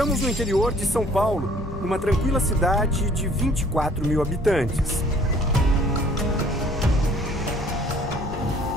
Estamos no interior de São Paulo, numa tranquila cidade de 24 mil habitantes.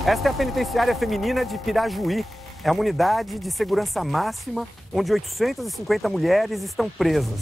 Esta é a penitenciária feminina de Pirajuí. É uma unidade de segurança máxima onde 850 mulheres estão presas,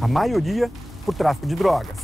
a maioria por tráfico de drogas.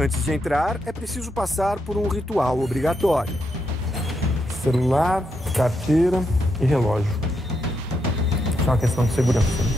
Antes de entrar, é preciso passar por um ritual obrigatório: celular, carteira e relógio. Isso é uma questão de segurança. Né?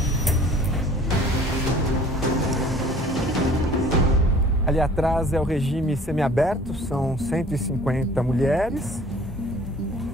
Ali atrás é o regime semiaberto, são 150 mulheres.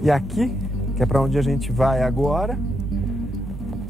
E aqui, que é para onde a gente vai agora,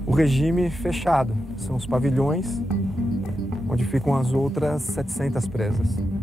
o regime fechado. São os pavilhões onde ficam as outras 700 presas.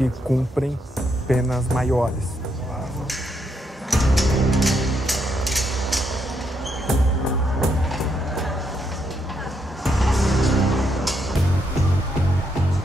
Que cumprem penas maiores.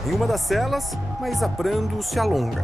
Em uma das celas, Maísa Prando se alonga.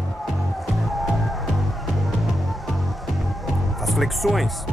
As flexões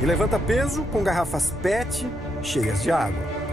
e levanta peso com garrafas PET cheias de água.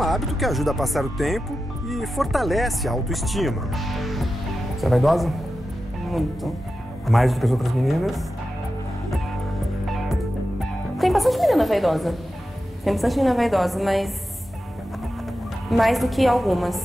Um hábito que ajuda a passar o tempo e fortalece a autoestima. Você é vaidosa? Muito. Mais do que as outras meninas? Tem bastante menina vaidosa. Tem bastante menina vaidosa, mas. Mais do que algumas.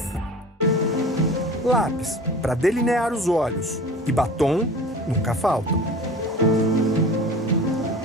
Lápis para delinear os olhos e batom nunca faltam.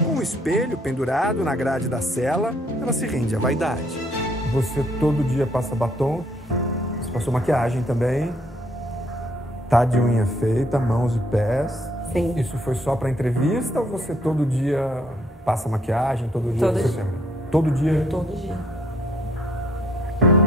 Com o espelho pendurado na grade da cela, ela se rende à vaidade. Você todo dia passa batom, você passou maquiagem também, tá de unha feita, mãos e pés. Sim. Isso foi só para entrevista ou você todo dia passa maquiagem, todo dia todo você dia. Todo dia? Todo dia.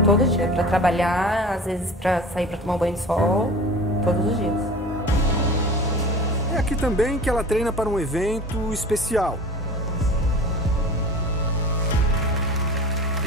Todo dia, para trabalhar, às vezes para sair para tomar um banho de sol, todos os dias. É aqui também que ela treina para um evento especial.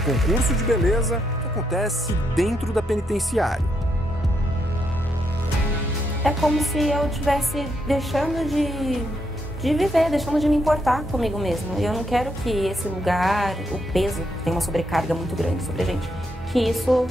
Concurso de beleza que acontece dentro da penitenciária. É como se eu estivesse deixando de, de viver, deixando de me importar comigo mesmo. Eu não quero que esse lugar, o peso, tem uma sobrecarga muito grande sobre a gente, que isso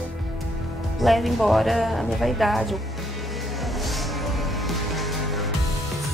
leve embora a minha vaidade,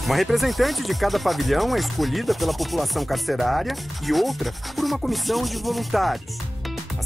Uma representante de cada pavilhão é escolhida pela população carcerária e outra por uma comissão de voluntários.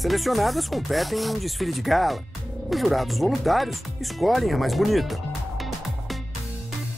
As selecionadas competem em um desfile de gala. Os jurados voluntários escolhem a mais bonita.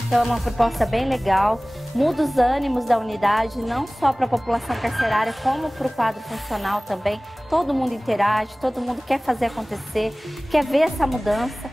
Então é uma proposta bem legal, muda os ânimos da unidade, não só para a população carcerária, como para o quadro funcional também. Todo mundo interage, todo mundo quer fazer acontecer, quer ver essa mudança.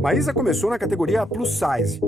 Maísa começou na categoria plus size,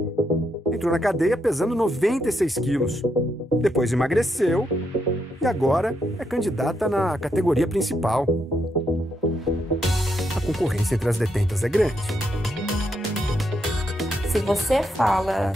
entrou na cadeia pesando 96 quilos. Depois emagreceu e agora é candidata na categoria principal. A concorrência entre as detentas é grande. Se você fala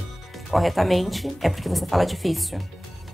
corretamente, é porque você fala difícil.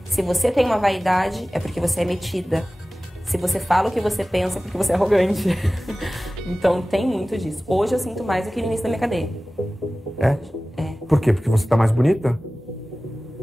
Se você tem uma vaidade, é porque você é metida. Se você fala o que você pensa, é porque você é arrogante. então tem muito disso. Hoje eu sinto mais do que no início da minha cadeia. É? É. Por quê? Porque você está mais bonita?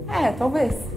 É, talvez.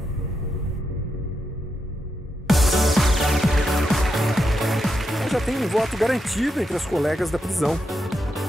Já tem um voto garantido entre as colegas da prisão.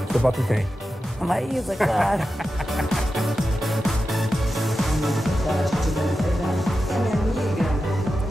Você vota em quem? A Maísa, claro.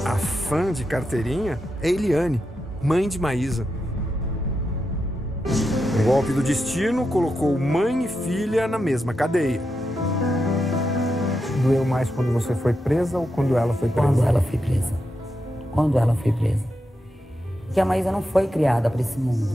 A fã de carteirinha é Eliane, mãe de Maísa. O golpe do destino colocou mãe e filha na mesma cadeia. Doeu mais quando você foi presa ou quando ela foi presa? Quando ela foi presa. Quando ela foi presa. Porque a Maísa não foi criada para esse mundo.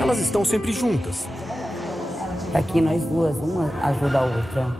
Elas estão sempre juntas. Aqui nós duas, uma ajuda a outra.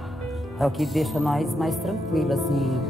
É o que deixa nós mais tranquilos, assim.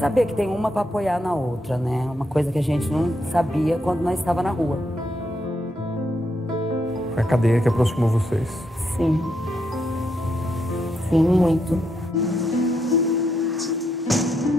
Saber que tem uma para apoiar na outra, né? Uma coisa que a gente não sabia quando nós estava na rua. Foi a cadeia que aproximou vocês. Sim. Sim, muito.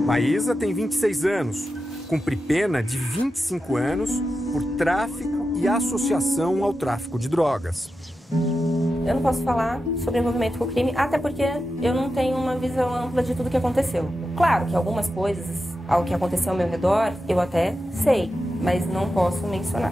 Maísa tem 26 anos, cumpre pena de 25 anos por tráfico e associação ao tráfico de drogas. Eu não posso falar sobre envolvimento com o crime, até porque eu não tenho uma visão ampla de tudo que aconteceu. Claro que algumas coisas, ao que aconteceu ao meu redor, eu até sei, mas não posso mencionar.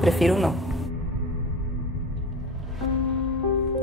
Prefiro não.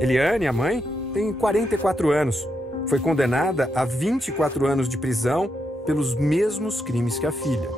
Eliane, a mãe, tem 44 anos. Foi condenada a 24 anos de prisão pelos mesmos crimes que a filha.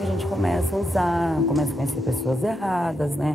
A gente começa a usar, começa a conhecer pessoas erradas, né?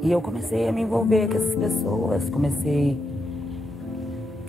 E eu comecei a me envolver com essas pessoas, comecei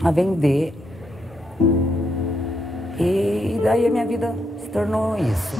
a vender. E daí a minha vida se tornou isso.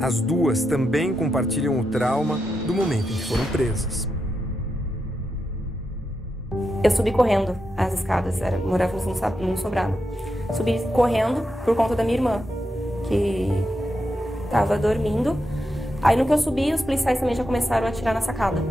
As duas também compartilham o trauma do momento em que foram presas. Eu subi correndo as escadas, era, morávamos num sobrado. Subi correndo por conta da minha irmã, que estava dormindo Aí no que eu subi, os policiais também já começaram a atirar na sacada.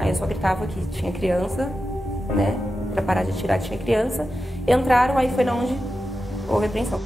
Aí eu só gritava que tinha criança, né? Pra parar de atirar, tinha criança. Entraram, aí foi na onde houve apreensão.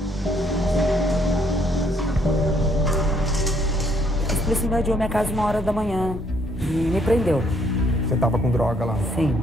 Os policiais invadiu minha casa uma hora da manhã e me prendeu. Você tava com droga lá? Sim.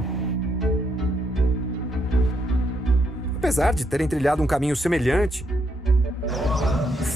Apesar de terem trilhado um caminho semelhante,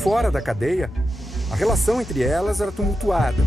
fora da cadeia, a relação entre elas era tumultuada.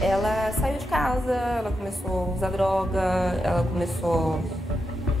Ela saiu de casa, ela começou a usar droga, ela começou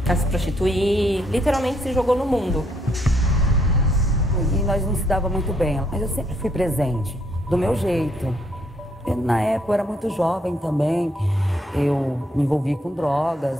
a se prostituir, literalmente se jogou no mundo. E nós não se dava muito bem, mas eu sempre fui presente, do meu jeito. Eu, na época eu era muito jovem também, eu me envolvi com drogas.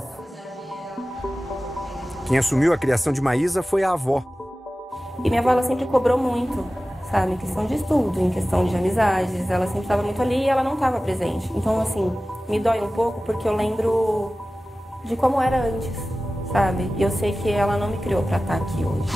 Quem assumiu a criação de Maísa foi a avó. E minha avó ela sempre cobrou muito sabe? Em questão de estudo, em questão de amizades. Ela sempre estava muito ali e ela não estava presente. Então, assim, me dói um pouco porque eu lembro de como era antes, sabe? E eu sei que ela não me criou para estar tá aqui hoje.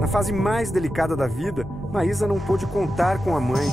Na fase mais delicada da vida, Maísa não pôde contar com a mãe.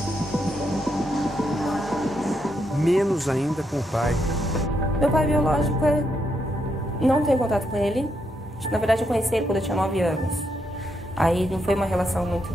Menos ainda com o pai. Meu pai biológico é... não tenho contato com ele, na verdade, eu conheci ele quando eu tinha 9 anos. Aí não foi uma relação muito,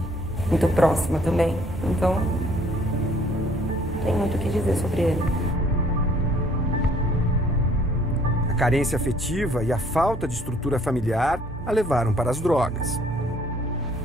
muito próxima também. Então, não tem muito o que dizer sobre ele. A carência afetiva e a falta de estrutura familiar a levaram para as drogas.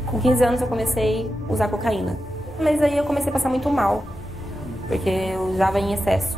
Com 15 anos eu comecei a usar cocaína. Mas aí eu comecei a passar muito mal, porque eu usava em excesso.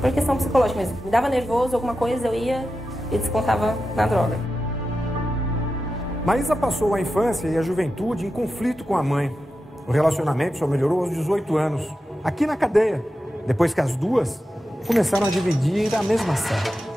Por questão psicológica mesmo. Me dava nervoso, alguma coisa, eu ia e descontava na droga. Maísa passou a infância e a juventude em conflito com a mãe. O relacionamento só melhorou aos 18 anos, aqui na cadeia, depois que as duas começaram a dividir a mesma cela.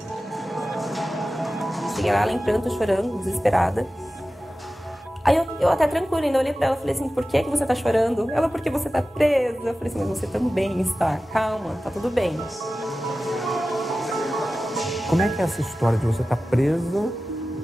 Cheguei lá, ela em pranto, chorando, desesperada. Aí eu, eu até tranquila, ainda olhei pra ela e falei assim, por que, que você tá chorando? Ela, porque você tá presa. Eu falei assim, mas você também está, calma, tá tudo bem. Como é que é essa história de você estar tá presa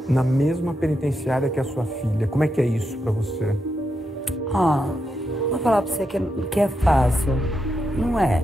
na mesma penitenciária que a sua filha. Como é que é isso para você? Ah, vou falar para você que, que é fácil. Não é.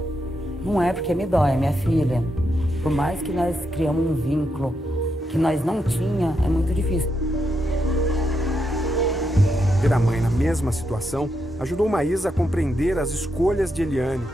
Não é porque me dói, minha filha. Por mais que nós criamos um vínculo que nós não tinha, é muito difícil. Ter a mãe na mesma situação ajudou Maísa a compreender as escolhas de Eliane.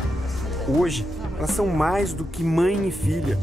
Hoje, elas são mais do que mãe e filha.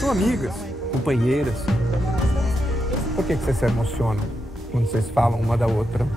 São amigas, companheiras. Por que, vocês se emocionam quando vocês falam uma da outra?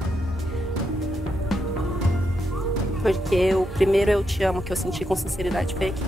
Porque o primeiro eu te amo que eu senti com sinceridade foi aqui.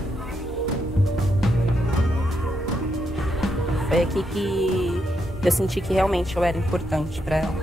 Foi aqui que eu senti que realmente eu era importante para ela.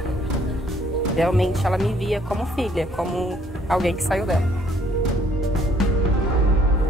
Realmente ela me via como filha, como alguém que saiu dela.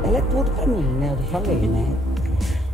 Ela é tudo para mim, né? Eu falei, né?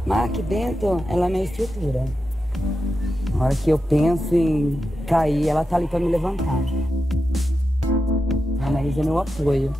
Mas aqui dentro, ela é minha estrutura. Na hora que eu penso em cair, ela tá ali para me levantar. A Maísa é meu apoio.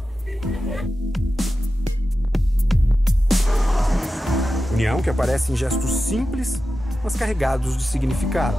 União que aparece em gestos simples, mas carregados de significado.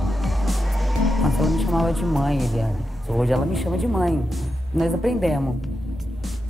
Mas ela me chamava de mãe, Eliane. Hoje ela me chama de mãe. Nós aprendemos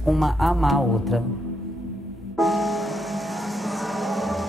uma a amar a outra.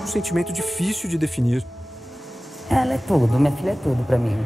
sentimento difícil de definir. Ela é tudo, minha filha é tudo para mim.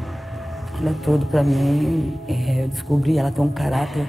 Ela é tudo para mim. É, eu descobri, ela tem um caráter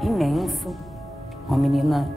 imenso, uma menina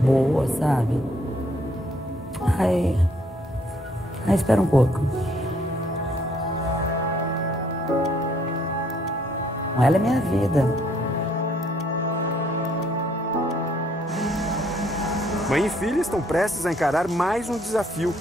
boa, sabe? Ai, ai espera um pouco. Ela é minha vida. Mãe e filha estão prestes a encarar mais um desafio.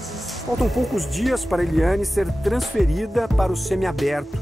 Faltam poucos dias para Eliane ser transferida para o semiaberto.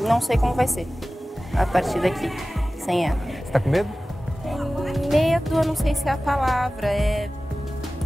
Não sei como vai ser a partir daqui, sem ela. Você está com medo? Medo, eu não sei se é a palavra, é...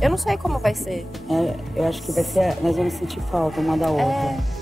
Eu não sei como vai ser. É, eu acho que vai ser. Nós vamos sentir falta uma da outra. É...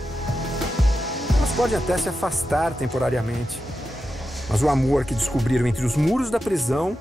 Podem até se afastar temporariamente. Mas o amor que descobriram entre os muros da prisão,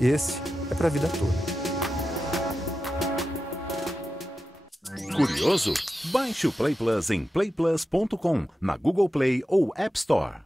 esse é para a vida toda. Curioso? Baixe o Play Plus em playplus.com, na Google Play ou App Store.